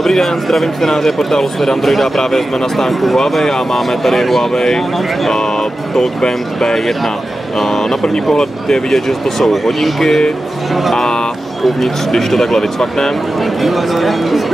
Dobrý den, zdravím čtenáře portálu Svět Androida, právě jsme na stánku Huawei a máme tady Huawei uh, Talkband B1. Uh, na první pohled je vidět, že to jsou hodinky a uvnitř, když to takhle vycvakneme,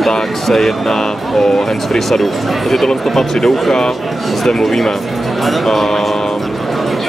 tak se jedná o handsfree sadu. Takže tohle to patří do ucha, zde mluvíme. Uh,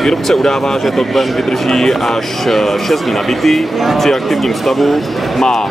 Výrobce udává, že TalkBand vydrží až 6 dní nabitý při aktivním stavu. Má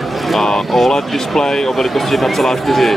OLED display o velikosti 1,4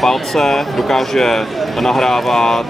palce, dokáže nahrávat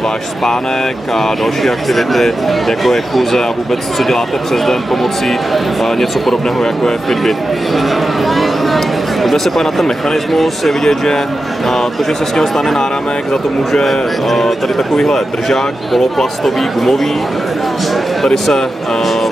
váš spánek a další aktivity, jako je chůze a vůbec, co děláte přes den pomocí něco podobného, jako je Fitbit. Pojďme se na ten mechanismus, je vidět, že to, že se s něho stane náramek, za to může tady takovýhle držák, poloplastový, gumový. Tady se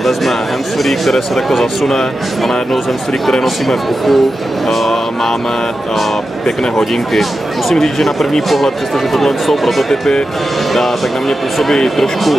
vezme handsfree, které se takto zasune a najednou z handsfree, které nosíme v uchu, máme pěkné hodinky. Musím říct, že na první pohled, přestože tohle jsou prototypy, tak na mě působí trošku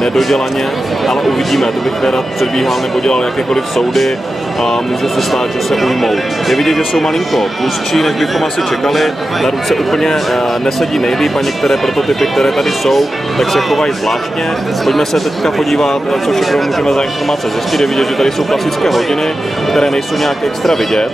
nedodělaně, ale uvidíme. To bych nerad předbíhal nebo dělal jakékoliv soudy a může se stát, že se ujmou. Je vidět, že jsou malinko tlustší, než bychom asi čekali. Na ruce úplně nesedí nejlíp a některé prototypy, které tady jsou, tak se chovají zvláštně. Pojďme se teďka podívat, co všechno můžeme za informace zjistit. Je vidět, že tady jsou klasické hodiny, které nejsou nějak extra vidět.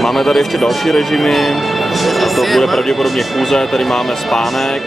Máme tady ještě další režimy, a to bude pravděpodobně chůze, tady máme spánek.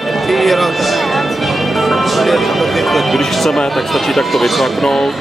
Když chceme, tak stačí takto vycvaknout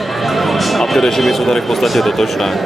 a ty režimy jsou tady v podstatě totočné.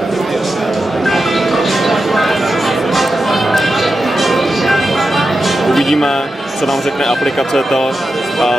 Uvidíme, co nám řekne aplikace to.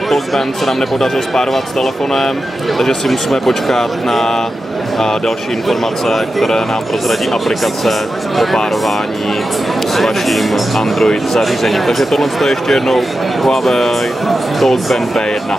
Talkband se nám nepodařilo spárovat s telefonem, takže si musíme počkat na další informace, které nám prozradí aplikace pro párování s vaším Android zařízením. Takže tohle je ještě jednou Huawei Talkband P1.